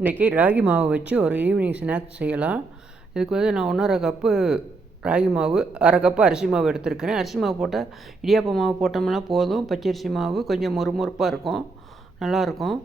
இன்றைக்கி ராகி மாவு வச்சு ஒரு ஈவினிங் ஸ்நாக்ஸ் செய்யலாம். இதுக்கு வந்து நான் ஒன்றரை கப்பு ராகி மாவு அரை கப்பு அரிசி மாவு எடுத்துருக்கிறேன். அரிசி மாவு போட்டால் இடியாப்ப மாவு போட்டோம்னா போதும். பச்சரிசி மாவு கொஞ்சம் மொறுமொறுப்பாக இருக்கும். நல்லாயிருக்கும்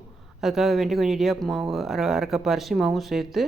அதுக்காக வேண்டி கொஞ்சம் இடியாப்ப மாவு அரை அரை கப்பு அரிசி மாவும் சேர்த்து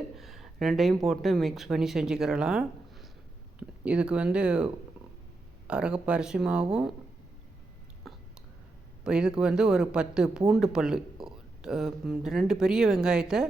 ரெண்டையும் போட்டு மிக்ஸ் பண்ணி செஞ்சுக்கிறலாம். இதுக்கு வந்து அரை கப்பு அரிசி மாவும் இப்போ இதுக்கு வந்து ஒரு பத்து பூண்டு பல் ரெண்டு பெரிய வெங்காயத்தை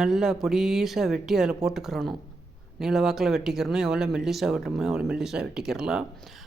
நல்லா பொடிசாக வெட்டி அதில் போட்டுக்கிறணும். நீளவாக்கில் வெட்டிக்கிறணும் எவ்வளோ மெல்லிசாக வெட்டணுமோ எவ்வளோ மெல்லிசாக வெட்டிக்கிறலாம்.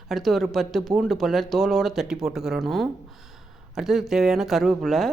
அடுத்து ஒரு பத்து பூண்டு பல்ல தோலோடு தட்டி போட்டுக்கிறணும். அடுத்தது தேவையான கருவேப்பிலை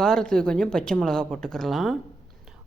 காரத்துக்கு கொஞ்சம் பச்சை மிளகா போட்டுக்கிறலாம்.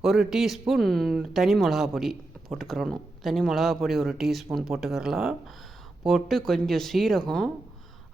ஒரு டீஸ்பூன் தனி மிளகா பொடி போட்டுக்கிறணும். தனி மிளகா பொடி ஒரு டீஸ்பூன் போட்டுக்கிறலாம். போட்டு கொஞ்சம் சீரகம்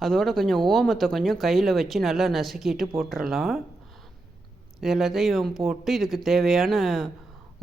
அதோட கொஞ்சம் ஓமத்தை கொஞ்சம் கையில் வச்சு நல்லா நசுக்கிட்டு போட்டுடலாம் இது எல்லாத்தையும் போட்டு இதுக்கு தேவையான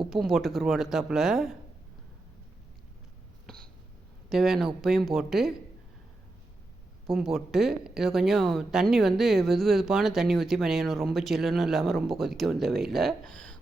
உப்பும் போட்டுக்கிருவோம் அடுத்தாப்பில். தேவையான உப்பையும் போட்டு உப்பும் போட்டு இதை கொஞ்சம் தண்ணி வந்து வெது வெதுப்பான தண்ணி ஊற்றி பிணையணும் ரொம்ப சில்லுன்னு இல்லாமல் ரொம்ப கொதிக்க தேவையில்லை.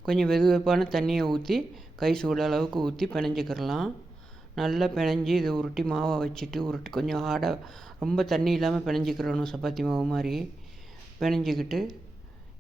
கொஞ்சம் வெது வெதுப்பான தண்ணியை ஊற்றி கை சூடு அளவுக்கு ஊற்றி பிணைஞ்சிக்கிறலாம் நல்லா பிணைஞ்சி இதை உருட்டி மாவை வச்சுட்டு உருட்டி கொஞ்சம் ஹார்டாக ரொம்ப தண்ணி இல்லாமல் பிணைஞ்சிக்கிறணும் சப்பாத்தி மாவு மாதிரி. பிணைஞ்சிக்கிட்டு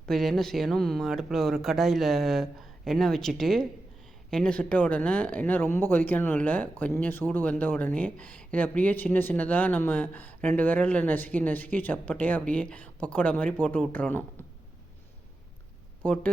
இப்போ இது என்ன செய்யணும்? அடுப்பில் ஒரு கடாயில் எண்ணெய் வச்சுட்டு எண்ணெய் சுட்ட உடனே எண்ணெய் ரொம்ப கொதிக்கணும் இல்லை கொஞ்சம் சூடு வந்த உடனே இதை அப்படியே சின்ன சின்னதாக நம்ம ரெண்டு விரலில் நசுக்கி நசுக்கி சப்பட்டையாக அப்படியே பக்கோடா மாதிரி போட்டு விட்டுறணும். போட்டு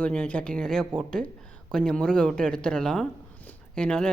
கொஞ்சம் சட்டி நிறையா போட்டு கொஞ்சம் முருகை விட்டு எடுத்துடலாம். இதனால்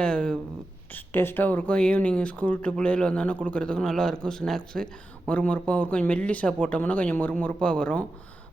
டேஸ்ட்டாகவும் இருக்கும். ஈவினிங் ஸ்கூல்ட்டு பிள்ளைகள் வந்தோன்னா கொடுக்குறதுக்கும் நல்லாயிருக்கும் ஸ்நாக்ஸு மொறுமொறுப்பாகவும் இருக்கும். கொஞ்சம் மெல்லிசாக போட்டோம்னா கொஞ்சம் மொறுமொறுப்பாக வரும்.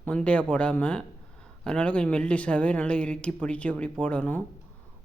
முந்தையாக போடாமல் அதனால் கொஞ்சம் மெல்லிசாவே நல்லா இறுக்கி பிடிச்சி அப்படி போடணும்.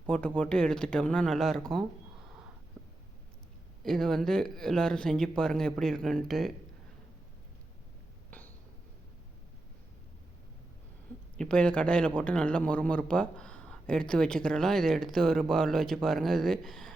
போட்டு போட்டு எடுத்துட்டோம்னா நல்லாயிருக்கும். இது வந்து எல்லோரும் செஞ்சு பாருங்கள் எப்படி இருக்குன்ட்டு. இப்போ இதை கடாயில் போட்டு நல்லா மொறுமொறுப்பாக எடுத்து வச்சுக்கிறலாம். இதை எடுத்து ஒரு பவுலில் வச்சு பாருங்கள் இது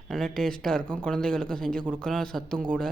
நல்லா டேஸ்ட்டாக இருக்கும். குழந்தைகளுக்கும் செஞ்சு கொடுக்கலாம். சத்தும் கூட.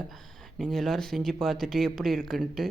நீங்கள் எல்லோரும் செஞ்சு பார்த்துட்டு எப்படி இருக்குன்ட்டு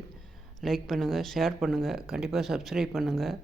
லைக் பண்ணுங்கள் ஷேர் பண்ணுங்கள் கண்டிப்பாக சப்ஸ்கிரைப் பண்ணுங்கள்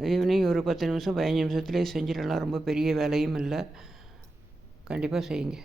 ஈவினிங் ஒரு பத்து நிமிஷம் பதினஞ்சு நிமிஷத்துலேயே செஞ்சிடலாம். ரொம்ப பெரிய வேலையும் இல்லை. கண்டிப்பாக செய்யுங்க.